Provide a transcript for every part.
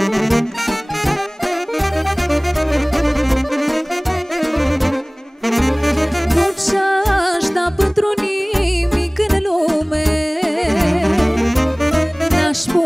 Thank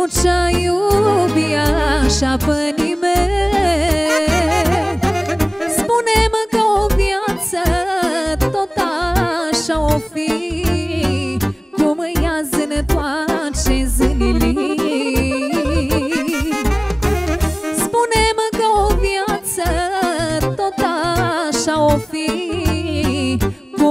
mult și-a iubi așa pe nimeni. Spune-mă că o viață totală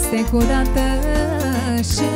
dragoste curată și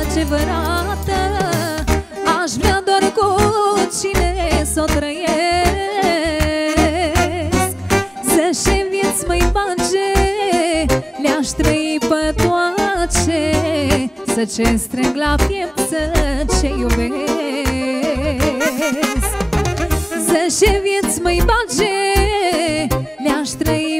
adevărată. Aș vrea doar cu cine să o trăiesc. Zece vieți mai bage, le-aș trăi pe toate Să ce strâng la piept, să ce iubesc.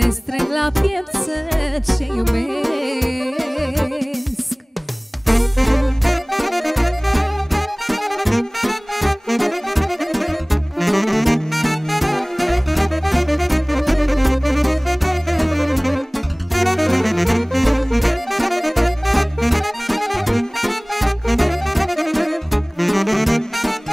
ce strâng la piept să ce iubesc.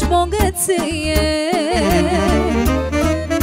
aș bogăție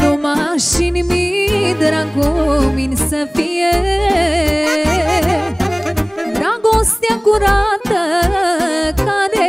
Numai și mi dragomin să fie. Dragostea curată care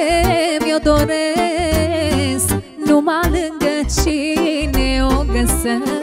mi-o doresc Numai lângă cine o găsesc.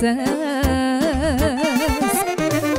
găsesc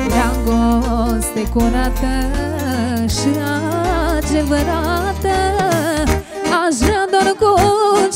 Dragoste curată și adevărată. Aș vrea doar cu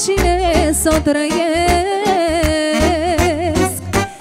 cine să o trăiesc.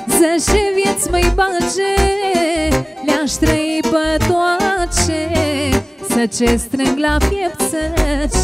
Zece vieți mai bage Le-aș trăi pe toate Să ce strâng la piept, să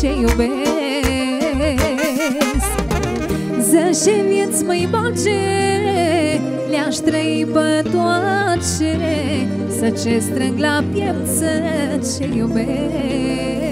ce iubesc. Să și vieți mai bacere Le-aș trăi pe toate Să ce strâng la piept Să ce iubesc.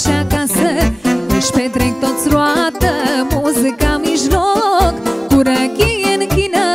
și acasă Își petrec toți roată, muzica mijloc Cu rachie în chină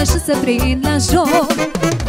și se prind la joc.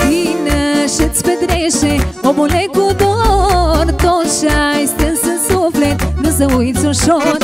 Vine și-ți petrește omule cu dor Tot ce-ai stâns în suflet, nu se uiți ușor.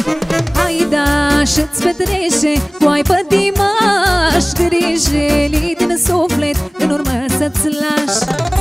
Hai da și-ți petrește cu ai pătimaș Grijele din suflet, în urmă să-ți lași.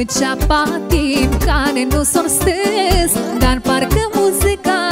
Cât ceapa timp care nu s-o stâns Dar parcă muzica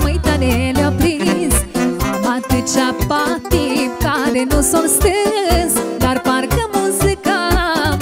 măitanele a prins. Am atât ceapa timp care nu s-o stâns Dar parcă muzica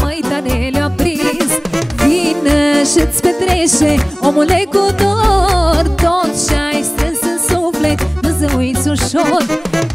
măitanele a prins. Vine și-ți petrece omule cu dor Tot ce-ai strâns în suflet nu se uiți ușor.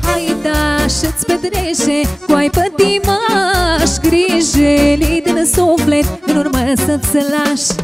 Hai da și-ți petrece cu ai pătimaș Grijele din suflet Essa de Salas.